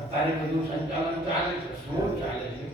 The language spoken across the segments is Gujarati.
અત્યારે બધું સંચાલન ચાલે છે સ્લો ચાલે છે?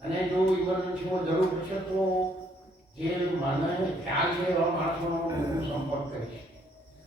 અને જો ઇમરજન્સીમાં જરૂર પડશે તો જે મને ખ્યાલ છે એવા માણસોનો હું સંપર્ક કરીશ.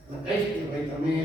અને કહીશ કે ભાઈ, તમે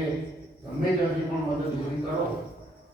ગમે ત્યાંથી પણ મદદ પૂરી કરો,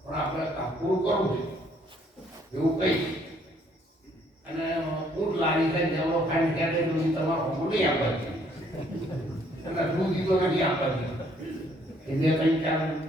પણ આપણે કામ પૂરું કરવું છે. એવું કહીશ. અને ઊંટ લાવી છે જેવડો ખાંડ ક્યારે સુધી તમારો હું નહીં આપવા અને દૂધ દીધો નથી આપવા કંઈ ચાલે બે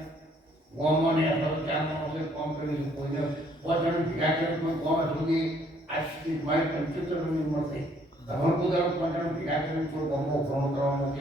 ત્રણ ચાર ગોમાં ને અથવા ચાર માણસે કામ કર્યું કોઈને પોતાનું ભેગા ગોમ સુધી આજથી મારી પંચોતેરની ઉંમર થઈ તમારે પોતાનું ભેગા કરીને કોઈ ગમો ગ્રહણ કરવાનું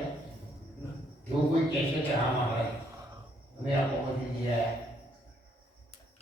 કોઈ કહે છે કે હા મહારાજ આ પહોંચી ગયા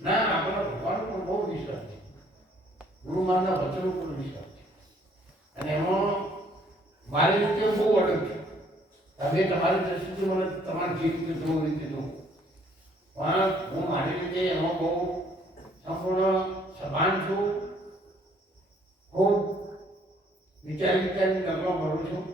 ના આપણો ભગવાન પણ બહુ વિશ્વાસ છે. ગુરુ મહારાજના વચનો પર વિશ્વાસ છે. અને એમાં મારી રીતે બહુ અડગ છે. તમે તમારી દ્રષ્ટિથી મને તમારી જે રીતે જોવું રીતે જોવું. પણ હું મારી રીતે એમાં બહુ સંપૂર્ણ સભાન છું. ખૂબ વિચાર વિચારની કરવા કરું છું.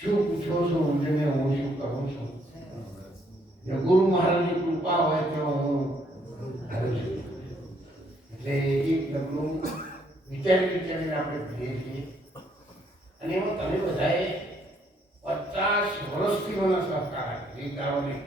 શું પૂછો છો સમજીને હું શું કરું છું? જો ગુરુ મહારાજની કૃપા હોય તો હું કરું છું. એટલે એક ડગલું વિચારી વિચારીને આપણે ભણીએ છીએ. અને એમાં તમે બધાએ પચાસ વર્ષથી મને સહકાર આપ્યો. એક દાડો નહીં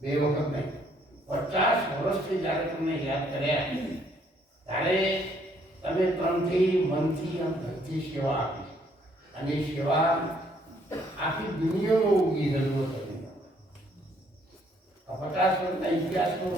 બે વખત નહીં પચાસ વર્ષથી જ્યારે તમને યાદ કર્યા, ત્યારે તમે ત્રણથી મનથી અને ધનથી સેવા આપી. અને સેવા આખી દુનિયામાં ઉગી રહ્યો હતો. પચાસ વર્ષના ઇતિહાસનો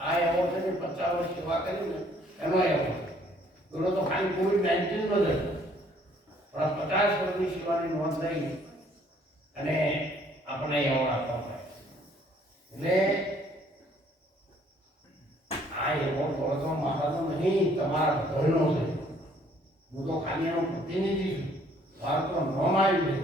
આ એવો છે ને, પચાસ વર્ષ સેવા કરી ને, એનો એવો પેલો તો ખાલી કોવિડ નાઇન્ટીનનો જ હતો પણ પચાસ વર્ષની સેવાની નોંધ લઈ અને આપણે એવોર્ડ આપવા પડે એટલે આ એવોર્ડ વળતો મારાનો નહીં, તમારા ઘરનો છે. હું તો ખાલી એનો પ્રતિનિધિ છું. મારું તો ન આવ્યું છે.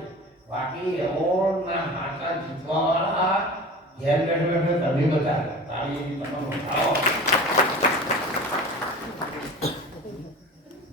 બાકી એવોર્ડના માતા જીતવાવાળા ઘેર બેઠે બેઠે તમે બધા. તાળી તમે નોંધાવો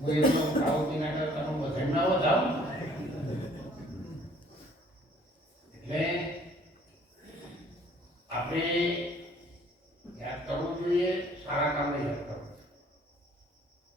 હું એટલો ખાવું પીના કરતા તમે બધા ના વધાવો એટલે આપણે યાદ કરવું જોઈએ, સારા કામને યાદ કરવું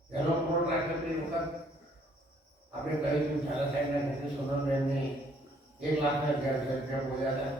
પહેલો ફોન રાખે તે વખત આપણે કહ્યું હતું સાહેબના ઘરે સોનલબેનને એક લાખના અગિયાર હજાર રૂપિયા બોલ્યા હતા.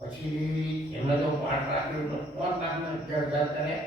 પછી એમને તો પાઠ રાખ્યું તો પાંચ લાખના અગિયાર હજાર કર્યા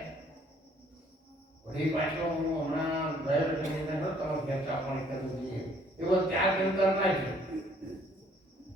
વળી પાછો હું હમણાં ગયો એટલે એને નતો ઘેર ચાપણી કરવું જોઈએ એવો ત્યાગ એમ કરતા છે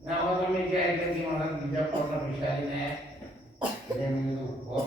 ના હવે તમે ગયા એટલે મારા બીજા પોતા વિચારીને એટલે મેં કીધું હો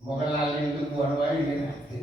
મોગલલાલ ને કીધું તું હળવાઈ લઈને આપજે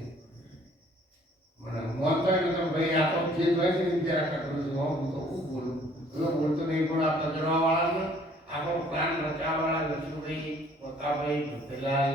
મને મોન તો એને તો ભાઈ આ તો જે હોય છે ને જરા કરું છું હું તો ખૂબ બોલું હું બોલતો નહીં પણ આ તજરવા વાળાને આપણો પ્લાન રચાવા વાળા લક્ષ્મીભાઈ પોતાભાઈ ભૂતેલાલ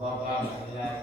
બાબા ભૂતેલાલ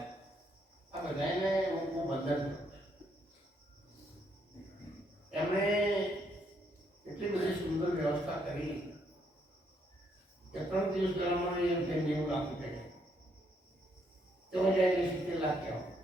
આ બધાને હું બંધન એમણે એટલી બધી સુંદર વ્યવસ્થા કરી કે ત્રણ દિવસ દરમિયાન એમ કે નેવું લાખ રૂપિયા તો જાય સિત્તેર લાખ કહેવાય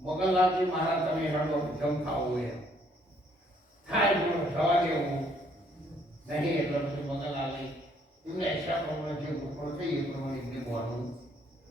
મોગલલાલજી મહારાજ, તમે રડો જમ ખાવું એમ. થાય પણ થવા દેવું. નહીં, એટલે પછી મોગલલાલની એમના હિસાબ પ્રમાણે જે ઉપર થઈ એ પ્રમાણે એમને બોલવું.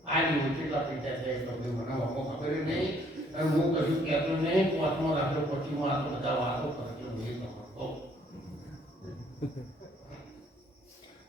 આ નહીં કેટલા પૈસા છે તો વખો ખબર નહીં. અને હું કહ્યું કે આપણે નહીં પોતમાં રાખો પછી આ બધા વાતો કરજો નહીં સમજતો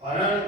પણ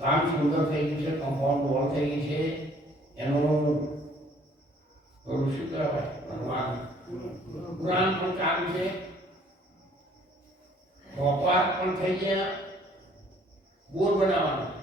કામ સુંદર થઈ ગયું છે કમ્પાઉન્ડ વોલ થઈ ગઈ છે. એનું શું કહેવાય? ભગવાન, પુરાણ પણ કામ છે. ચોપાટ પણ થઈ ગયા. બોર બનાવવાના.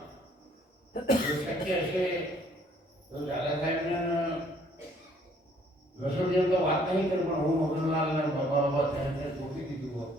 જો શક્ય છે તો દાદા સાહેબને રસોડિયા તો વાત નહીં કરી પણ હું મગનલાલ ને બાબા બાબા ત્યાં ગોઠવી દીધું હોત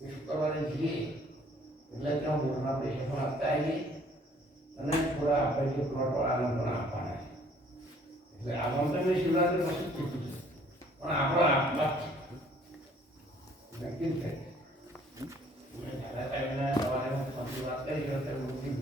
એ શુક્રવારે જઈએ એટલે ત્યાં મોરના પૈસા પણ આપતા આવીએ અને થોડા આપણે જે પ્લોટ આનંદ પણ આપવાના છે એટલે આમાં તો મેં શિવરાત્રી પછી કીધું છે. પણ આપણો આપવા છે નક્કી છે મેં દાદા સાહેબને સવારે હું વાત કરી હતી ત્યારે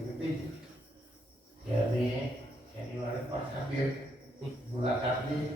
કે અમે શનિવારે પાછા મુલાકાત લઈએ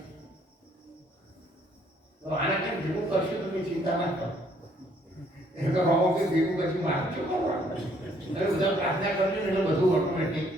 તો આને કંઈ ભેગું કરશો તમે ચિંતા ના કરો. એ તો બાબા કે ભેગું પછી મારે શું કરવાનું? બધા પ્રાર્થના કરજો એટલે બધું ઓટોમેટિક